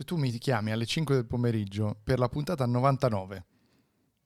Cioè tu mi chiami alle 5 del pomeriggio per la puntata 99.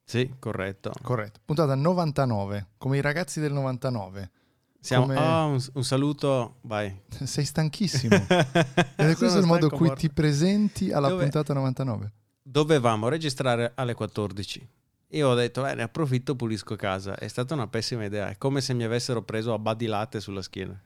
Sì, corretto. Corretto. Puntata 99, come i ragazzi del 99. Siamo, Come- ah, un, un saluto, vai. Sei stanchissimo. Ed è questo il modo in cui morto. ti presenti alla Dove- puntata 99. Dovevamo registrare alle 14. Io ho detto, eh, ne approfitto, pulisco casa. È stata una pessima idea. È come se mi avessero preso a badilate sulla schiena.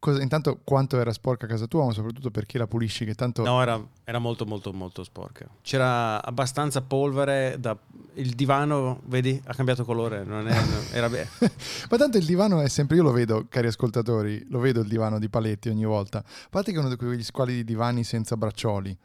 Cosa- intanto quanto era sporca casa tua, ma soprattutto perché la pulisci, che tanto... No, era, era molto, molto, molto sporca. C'era abbastanza polvere. Da... Il divano, vedi, ha cambiato colore. Non è, era be- Ma tanto il divano è sempre, io lo vedo, cari ascoltatori, lo vedo il divano di Paletti ogni volta. A parte che è uno di quegli squali di divani senza braccioli.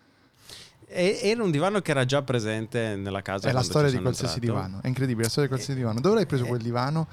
E- Era un divano che era già presente nella casa. È la storia di qualsiasi entrato. divano. È incredibile, la storia di qualsiasi divano. Dove l'hai preso eh, quel divano?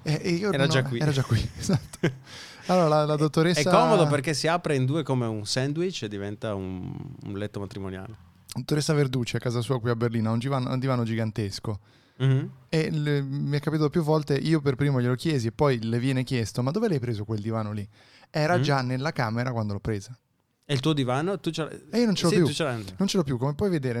E, e io Era no, già qui. Era già qui, esatto. Allora, la, la dottoressa... È comodo perché si apre in due come un sandwich e diventa un, un letto matrimoniale. Dottoressa Verducci a casa sua qui a Berlino ha un divano, un divano gigantesco. Mhm. E le- mi è capitato più volte, io per primo glielo chiesi e poi le viene chiesto, ma dove l'hai preso quel divano lì? Era Mm. già nella camera quando l'ho presa. E il tuo divano? Tu ce l'hai? E io non ce l'ho Sì, più. ce. Non ce l'ho più, come puoi vedere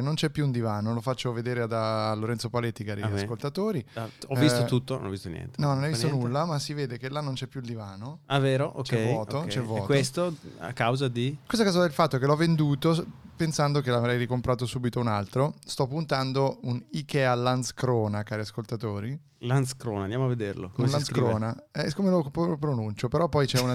non c'è più un divano, lo faccio vedere da a Lorenzo Paletti, cari A me. ascoltatori. Ah, Ho visto Eh, tutto, non ho visto niente. No, non hai visto niente? nulla, ma si vede che là non c'è più il divano. Ah, vero? Ok. C'è vuoto, ok. c'è vuoto. E questo a causa di... Questa cosa del fatto che l'ho venduto pensando che l'avrei ricomprato subito un altro. Sto puntando un Ikea Landskrona, cari ascoltatori. Landskrona, andiamo a vederlo. Come un? Landskrona. È come lo pro- pronuncio, però poi c'è una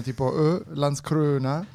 tipo eh, Landskrona.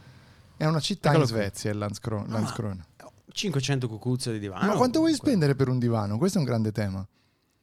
È una città Eccolo in qui. Svezia, il Landskro- Ah. Landskrona. 500 cucuzze di divano. Ma quanto vuoi comunque. spendere per un divano? Questo è un grande tema.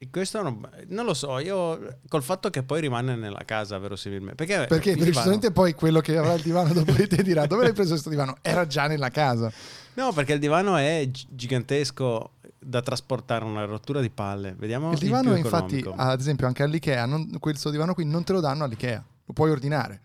E Questo uno- non lo so, io col fatto che poi rimane nella casa verosimilmente. Perché, Perché il divano- giustamente poi quello che avrà il divano dopo di te dirà dove l'hai preso questo divano? Era già nella casa. No, perché il divano è gi- gigantesco da trasportare una rottura di palle. Vediamo Il divano più infatti, ad esempio anche all'Ikea, non, questo divano qui non te lo danno all'Ikea, lo puoi ordinare.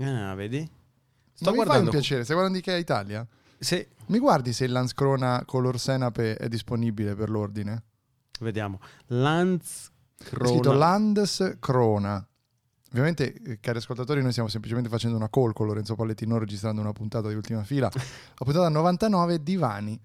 Ah, vedi? Sto Ma mi fai un guardando. piacere, stai guardando Ikea Italia? Sì, Mi guardi se il Landskrona color senape è disponibile per l'ordine? vediamo. È scritto Landskrona. Landskrona. Ovviamente, eh, cari ascoltatori, noi stiamo semplicemente facendo una call con Lorenzo Palletti, non registrando una puntata di ultima fila. La puntata 99, divani.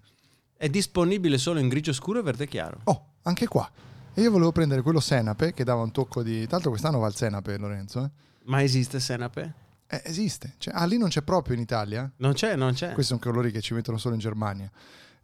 È disponibile solo in grigio scuro e verde chiaro. Oh, anche qua. E io volevo prendere quello senape che dava un tocco di... Tra l'altro quest'anno va il senape, Lorenzo. Eh? Ma esiste Senape? Eh, esiste. Cioè, ah, lì non c'è proprio in Italia? Non c'è, non c'è. Questi sono colori che ci mettono solo in Germania,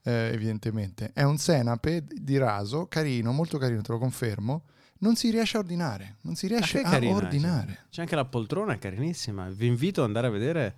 eh, evidentemente. È un senape di raso, carino, molto carino, te lo confermo. Non si riesce a ordinare. Non si riesce a carina, ordinare. C'è. C'è anche la poltrona, carinissima. Vi invito ad andare a vedere.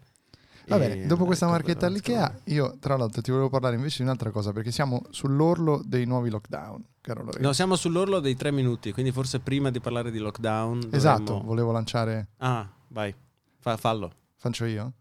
Va bene, dopo questa ecco, marchetta all'IKEA, io tra l'altro ti volevo parlare invece di un'altra cosa, perché siamo sull'orlo dei nuovi lockdown, caro Lorenzo. No, siamo sull'orlo dei tre minuti, quindi forse prima di parlare di lockdown. esatto, dovremmo- volevo lanciare... Ah, vai, Fa- fallo. Faccio io?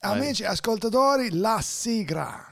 Vai. Amici ascoltatori, la sigla!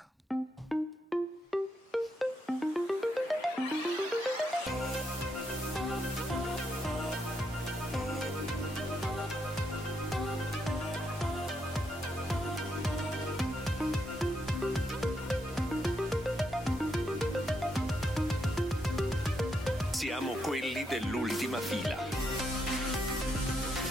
Siamo quelli dell'ultima fila.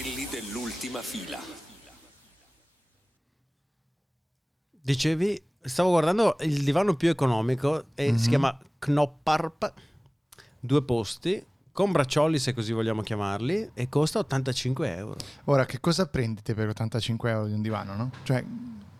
Quelli dell'ultima fila. Dicevi, stavo guardando il divano più economico e Mhm. si chiama Knopparp, due posti, con braccioli se così vogliamo chiamarli, e costa 85 euro. Ora, che cosa prendete per 85 euro di un divano, no? Cioè,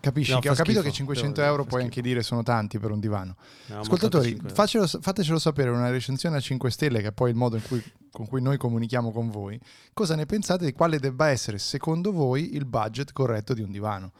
capisci No, che ho capito schifo. che 500 Devo- euro puoi schifo. anche dire sono tanti per un divano. No, Ascoltatori, 85 euro. facelo- fatecelo sapere una recensione a 5 stelle, che è poi il modo cui- con cui noi comunichiamo con voi. Cosa ne pensate di quale debba essere, secondo voi, il budget corretto di un divano?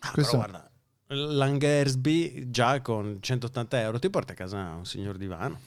Ah, questo- guarda, l'Angersby già con 180 euro ti porta a casa un signor divano.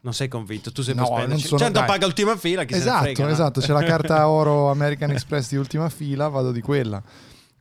Non sei convinto? Tu sei No, spenderci. sono- 100 dai. paga ultima fila, chi Esatto, frega, no? esatto, c'è la carta oro American Express di ultima fila, vado di quella.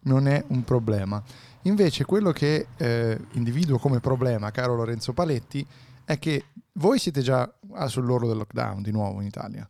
Non è un problema. Invece quello che eh, individuo come problema, caro Lorenzo Paletti, è che voi siete già ah, sull'orlo del lockdown di nuovo in Italia.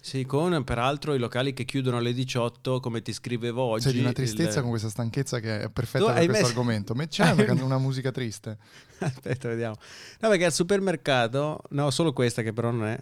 Sì, con peraltro i locali che chiudono alle 18, come ti scrivevo oggi. Sei di una tristezza il- con questa stanchezza che è perfetta Tu per questo messo- argomento. Ma c'è una, una musica triste. Aspetta, vediamo. No, perché al supermercato, no, solo questa che però non è.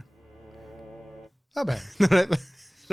Vabbè, Non è,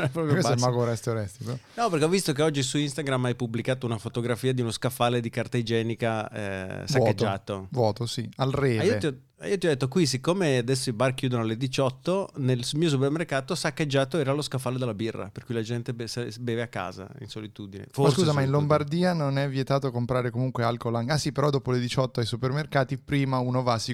questo è il mago Oreste Oresti. Però. No, perché ho visto che oggi su Instagram hai pubblicato una fotografia di uno scaffale di carta igienica eh, saccheggiato. Vuoto, sì. Al Ah, reve. io, ti ho, io ti ho detto qui, siccome adesso i bar chiudono alle 18, nel mio supermercato saccheggiato era lo scaffale della birra, per cui la gente be- beve a casa in solitudine. Ma Forse scusa, ma in. Lombardia non è vietato comprare comunque alcol? anche- Ah sì, però dopo le 18 ai supermercati prima uno va, si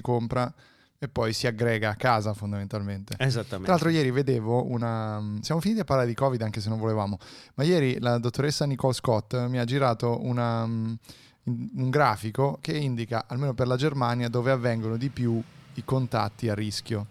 compra e poi si aggrega a casa fondamentalmente. Esattamente. Tra l'altro ieri vedevo una... Siamo finiti a parlare di Covid anche se non volevamo, ma ieri la dottoressa Nicole Scott mi ha girato una, um, un grafico che indica, almeno per la Germania, dove avvengono di più i contatti a rischio.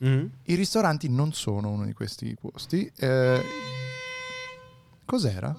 Mhm. I ristoranti non sono uno di questi posti. Eh, Cos'era?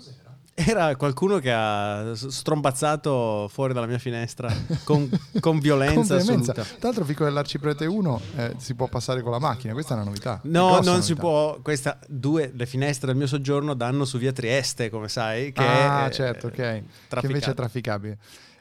Era qualcuno che ha strombazzato fuori dalla mia finestra con, con violenza Con assoluta. Tra l'altro, Fico dell'Arciprete 1 eh, si può passare con la macchina, questa è una novità. No, non si novità. può. Questa, due, le finestre del mio soggiorno danno su via Trieste, come sai. Che ah, è, certo, ok. eh, Che invece è trafficabile.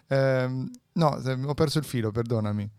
Ehm, no, ho perso il filo, perdonami.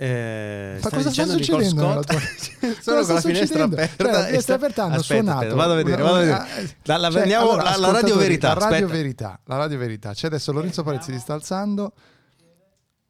Eh, Ma cosa sta succedendo tua- Cosa con sta la finestra succedendo? aperta. La finestra sta- aperta hanno Aspetta, suonato. aspetta, vado a vedere, vado a vedere. Eh, La, la, cioè, andiamo- allora, la- la radio verità. La radio verità, la radio verità. C'è adesso Lorenzo Paletti si sta alzando.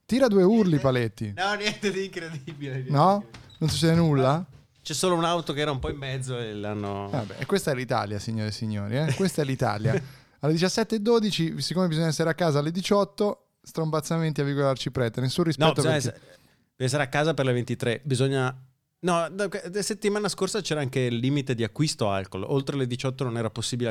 Tira due urli, Paletti. No, niente di incredibile. No? Non succede nulla? C'è solo un'auto che era un po' in mezzo e l'hanno... Vabbè, e questa è l'Italia, signore e signori. eh. Questa è l'Italia. Alle 17.12, siccome bisogna essere a casa alle 18, strombazzamenti a Vigola Arciprete. Nessun No, rispetto bisogna per chi- bisogna essere a casa per le 23. Bisogna... No, la settimana scorsa c'era anche il limite di acquisto alcol. Oltre le 18 non era possibile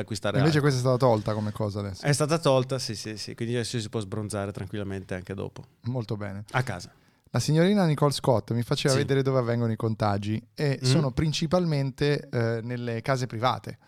acquistare Invece alcol. questa è stata tolta come cosa adesso. È stata tolta, sì, sì, sì. Quindi adesso si può sbronzare tranquillamente anche dopo. Molto bene. A casa. La signorina Nicole Scott mi faceva Sì. vedere dove avvengono i contagi e Mm. sono principalmente eh, nelle case private.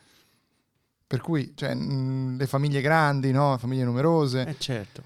Per cui, cioè, mh, le famiglie grandi, no? famiglie numerose. Eh certo.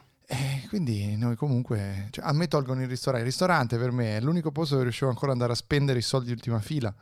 Quindi noi comunque, cioè, a me tolgono il ristorante. Il ristorante per me è l'unico posto dove riuscivo ancora ad andare a spendere i soldi di ultima fila,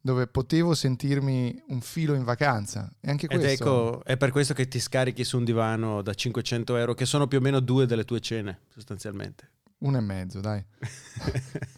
dove potevo sentirmi un filo in vacanza. E anche Ed questo... ecco, è per questo che ti scarichi su un divano da 500 euro, che sono più o meno due delle tue cene, sostanzialmente. Uno e mezzo, dai.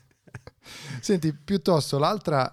Senti, piuttosto l'altra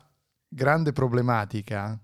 grande problematica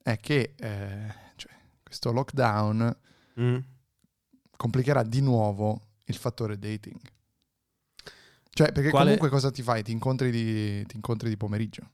è che eh, cioè, questo lockdown Mm. complicherà di nuovo il fattore dating. Cioè, perché Quale- comunque cosa ti fai? Ti incontri di, ti incontri di pomeriggio.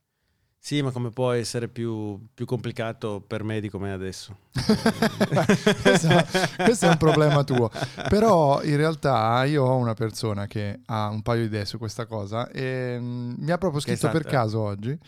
Sì, ma come può essere più, più complicato per me di come è adesso? questo, questo è un problema tuo. Però in realtà io ho una persona che ha un paio di idee su questa cosa e mm, mi ha proprio scritto per stata? caso oggi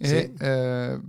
e Sì. eh,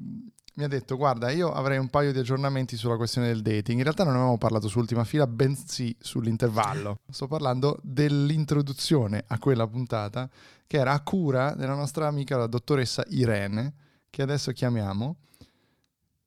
mi ha detto guarda io avrei un paio di aggiornamenti sulla questione del dating. In realtà non avevamo parlato sull'ultima fila bensì sull'intervallo. Sto parlando dell'introduzione a quella puntata che era a cura della nostra amica la dottoressa Irene che adesso chiamiamo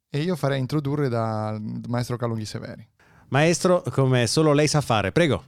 e io farei introdurre dal maestro Calunghi Severi. Maestro, come solo lei sa fare, prego.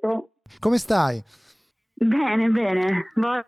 Pronto? Come stai? Bene, bene. Voi-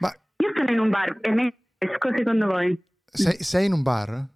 Ma Io sono in un bar e me esco secondo voi? sei, sei in un bar?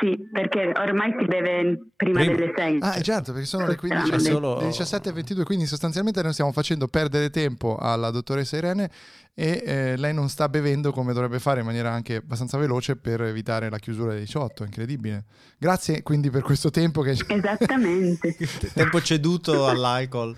Sì, perché ormai si beve prima, Prima. delle 6. Ah, eh, certo, perché sono le 15, C'è le- solo- le 17 e 22, quindi sostanzialmente noi stiamo facendo perdere tempo alla dottoressa Irene e eh, lei non sta bevendo come dovrebbe fare in maniera anche abbastanza veloce per evitare la chiusura delle 18, incredibile. Grazie quindi per questo tempo che... Esattamente. Tempo ceduto all'alcol.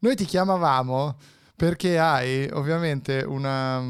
Noi ti chiamavamo perché hai ovviamente una...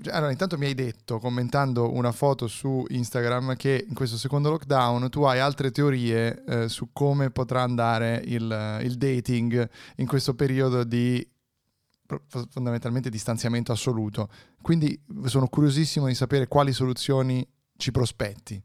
cioè, Allora, intanto mi hai detto, commentando una foto su Instagram, che in questo secondo lockdown tu hai altre teorie eh, su come potrà andare il, il dating in questo periodo di fondamentalmente distanziamento assoluto. Quindi sono curiosissimo di sapere quali soluzioni ci prospetti.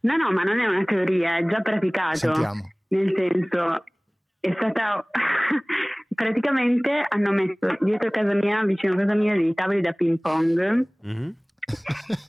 No, no, ma non è una teoria, è già praticato. Sentiamo. Nel senso, è stata... praticamente hanno messo dietro casa mia, vicino a casa mia, dei tavoli da ping pong. Mhm.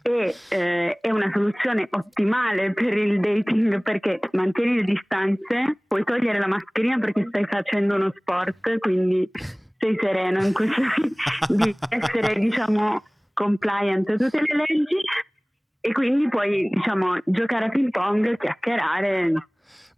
e eh, è una soluzione ottimale per il dating perché mantieni le distanze, puoi togliere la mascherina perché stai facendo uno sport, quindi sei sereno in questo di essere diciamo compliant. A tutte le leggi. E quindi puoi diciamo giocare a ping pong, chiacchierare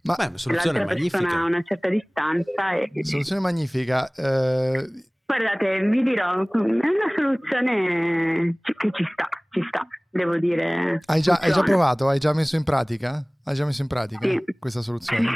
Ma Beh, soluzione magnifica. a una certa distanza e soluzione magnifica. eh, guardate vi dirò è una soluzione che ci sta ci sta devo dire hai, già, hai già provato? Hai già messo in pratica? Hai già messo in pratica Sì. questa soluzione?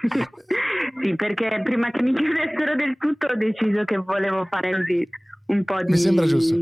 sì, perché prima che mi chiudessero del tutto ho deciso che volevo fare così un po' di Mi sembra giusto.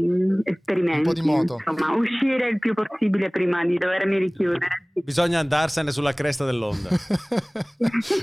esperimenti. Un po' di moto. Insomma, uscire il più possibile prima di dovermi richiudere. Bisogna andarsene sulla cresta dell'onda.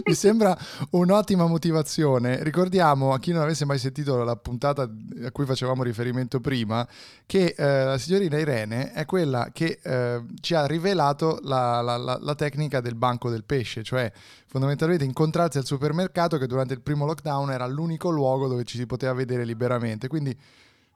Mi sembra un'ottima motivazione. Ricordiamo a chi non avesse mai sentito la puntata a cui facevamo riferimento prima che eh, la signorina Irene è quella che eh, ci ha rivelato la, la- la- la tecnica del banco del pesce, cioè fondamentalmente incontrarsi al supermercato che durante il primo lockdown era l'unico luogo dove ci si poteva vedere liberamente. Quindi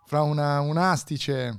fra una- un astice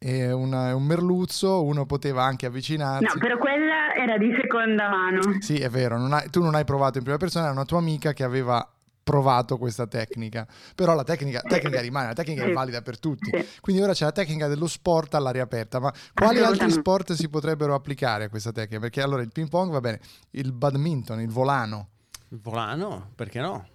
e una- un merluzzo uno poteva anche avvicinarsi. No, però quella era di seconda mano. Sì, è vero, non hai- tu non hai provato in prima persona, era una tua amica che aveva provato questa tecnica. Però la tecnica, tecnica rimane, la tecnica è valida per tutti. Quindi ora c'è la tecnica dello sport all'aria aperta, ma quali altri sport si potrebbero applicare a questa tecnica? Perché allora il ping pong va bene, il badminton, il volano. Il volano? Perché no?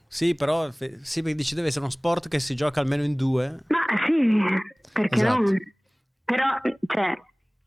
Sì, però sì, perché dici deve essere uno sport che si gioca almeno in due. Ma sì, perché Esatto. no? Però, cioè,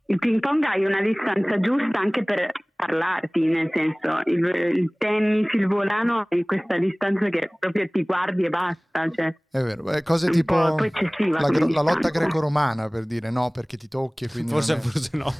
il ping pong hai una distanza giusta anche per parlarti, nel senso, il, il tennis, il volano hai questa distanza che proprio ti guardi e basta, cioè. È vero, eh, cose Un tipo po' poi eccessiva la, gro- la lotta greco-romana, per dire no, perché ti tocchi e quindi... Forse, è- forse no.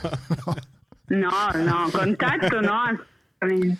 No. No, contatto no, assolutamente.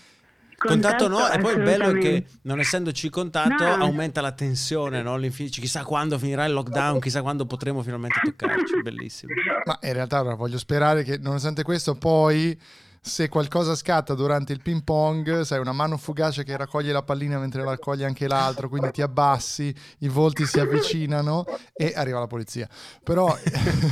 Contatto no, e poi il bello è che non essendoci contatto No. aumenta la tensione, no? Chissà quando finirà il lockdown, chissà quando potremo finalmente toccarci, bellissimo. Ma in realtà allora, voglio sperare che nonostante questo poi se qualcosa scatta durante il ping pong, sai una mano fugace che raccoglie la pallina mentre la raccoglie anche l'altro, quindi ti abbassi, i volti si avvicinano e arriva la polizia. Però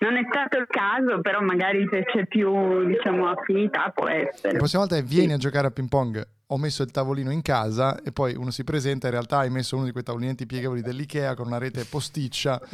Non è stato il caso, però magari se c'è più, diciamo, affinità può essere. la prossima volta è vieni a giocare a ping pong. Ho messo il tavolino in casa e poi uno si presenta, in realtà hai messo uno di quei tavolinetti pieghevoli dell'Ikea con una rete posticcia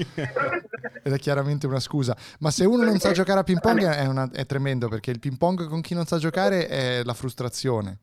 ed è chiaramente una scusa. Ma se uno non sa giocare a ping pong è, una- è tremendo perché il ping pong con chi non sa giocare è la frustrazione.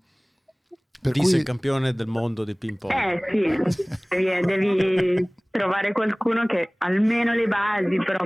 Per Disse cui il campione del mondo di ping pong. Eh sì, devi, devi trovare qualcuno che almeno le basi, però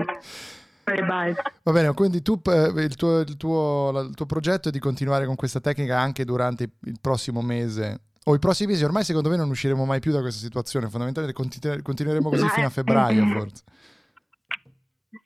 le basi. Va bene, quindi tu, eh, il, tuo, il tuo- il tuo progetto è di continuare con questa tecnica anche durante il prossimo mese o i prossimi mesi. Ormai secondo me non usciremo mai più da questa situazione, fondamentalmente continu- continueremo così fino a febbraio forse.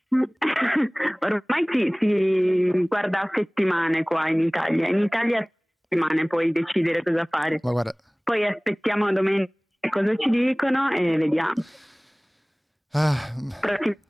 Ormai si, si guarda a settimane qua in Italia. In Italia a settimane puoi decidere cosa fare. Poi aspettiamo domenica cosa ci dicono e vediamo. ah,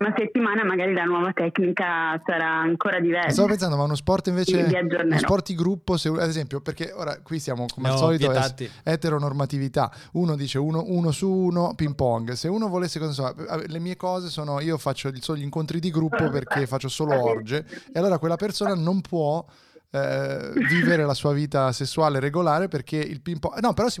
Prossima settimana magari la nuova tecnica sarà ancora diversa. stavo pensando, ma uno sport invece, uno sport di gruppo, se- ad esempio, perché ora qui siamo come al No, solito vietati. es- eteronormatività. Uno dice uno, uno su uno, ping pong. Se uno volesse, cosa so, le mie cose sono io faccio il- solo gli incontri di gruppo perché faccio solo orge, e allora quella persona non può eh, vivere la sua vita sessuale regolare perché il ping pong no però si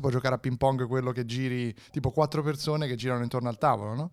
può giocare a ping pong quello che giri tipo quattro persone che girano intorno al tavolo no?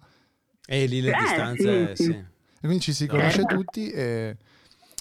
E lì le Eh, distanze, sì, sì. sì. E quindi ci si conosce tutti e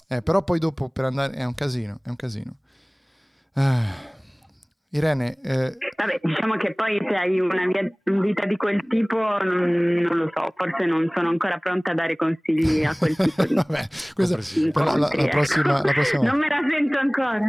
eh, però poi dopo per andare è un casino è un casino Ah. Irene eh, Vabbè, diciamo che poi se hai una via- vita di quel tipo, non, non lo so, forse non sono ancora pronta a dare consigli a quel tipo di vabbè questa per la, la- la prossima, la prossima Non me la sento ancora.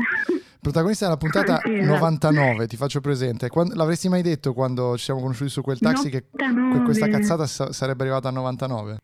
protagonista della puntata Sì, esatto. 99 ti faccio presente Quando- l'avresti mai detto quando ci siamo conosciuti su quel taxi che que- 99. questa cazzata sa- sarebbe arrivata a 99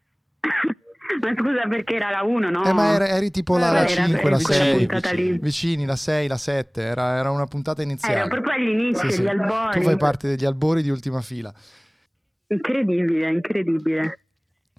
Ma scusa perché era la 1, no? Eh, ma era- eri tipo la, Eh, la era 5, la quella 6, puntata lì. vicini, la 6, la 7, era, era una puntata iniziale. Era proprio all'inizio, Sì, sì. albori. Tu fai parte degli albori di ultima fila. Incredibile, incredibile.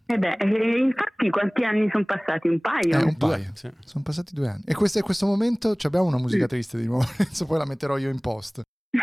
E beh, e infatti quanti anni sono passati? Un paio? Eh, un paio. sì. Sono passati due anni. E questo, in questo momento ci abbiamo una musica triste di nuovo, adesso poi la metterò io in post.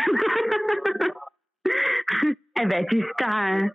e beh, ci sta. eh.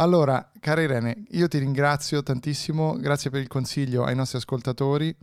Allora, cara Irene, io ti ringrazio tantissimo, grazie per il consiglio ai nostri ascoltatori.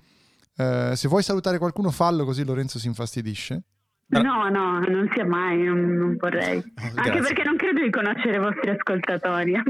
Eh, se vuoi salutare qualcuno, fallo così Lorenzo si infastidisce. No, no, non sia mai, non, non vorrei. Anche grazie. perché non credo di conoscere i vostri ascoltatori.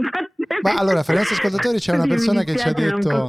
Ma allora, fra i nostri ascoltatori c'è una persona che ci ha detto...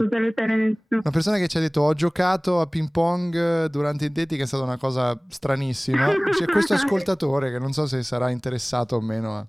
Una persona che ci ha detto ho giocato a ping pong durante i deti che è stata una cosa stranissima. C'è questo ascoltatore che non so se sarà interessato o meno a,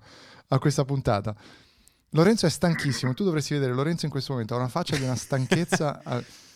a questa puntata. Lorenzo è stanchissimo, tu dovresti vedere Lorenzo in questo momento, ha una faccia di una stanchezza.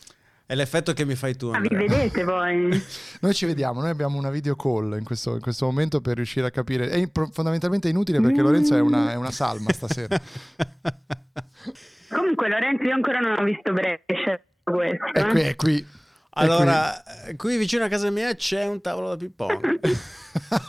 È l'effetto che mi fai tu, Ah, vi Andrea. vedete voi? Noi ci vediamo, noi abbiamo una video call in questo, in questo momento per riuscire a capire. È pro- fondamentalmente inutile perché Lorenzo è una, è una salma stasera. Comunque Lorenzo io ancora non ho visto Brescia questo. È qui, è qui. Allora, eh, qui vicino a casa mia c'è un tavolo da ping pong.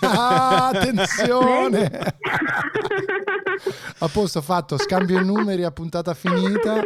Ah, attenzione! A posto, fatto, scambio i numeri a puntata finita.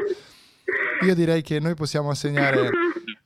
Io direi che noi possiamo assegnare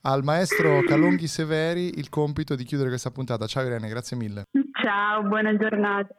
al maestro Calonghi Severi il compito di chiudere questa puntata. Ciao Irene, grazie mille. Ciao, buona giornata.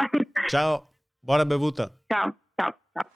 Ciao, buona bevuta. ciao, ciao, ciao.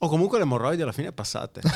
O comunque le emorroidi alla fine passate.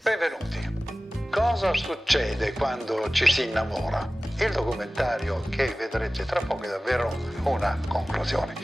Benvenuti. Cosa succede quando ci si innamora? Il documentario che vedrete tra poco è davvero una conclusione.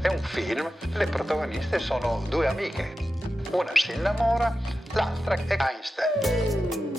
È un film, le protagoniste sono due amiche. Una si innamora, l'altra è Einstein.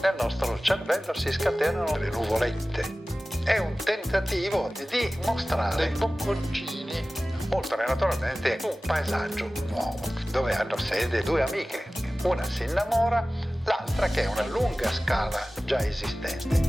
Nel nostro cervello si scatenano le nuvolette. È un tentativo di mostrare bocconcini, oltre naturalmente un paesaggio nuovo, dove hanno sede due amiche. Una si innamora, l'altra che è una lunga scala già esistente.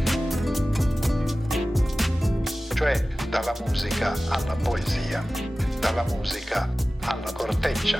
Cioè dalla musica alla poesia, dalla musica alla corteccia,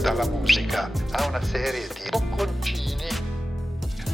dalla musica a una serie di bocconcini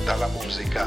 dalla musica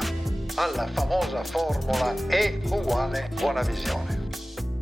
alla famosa formula E uguale buona visione,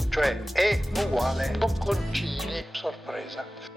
cioè E uguale bocconcini sorpresa.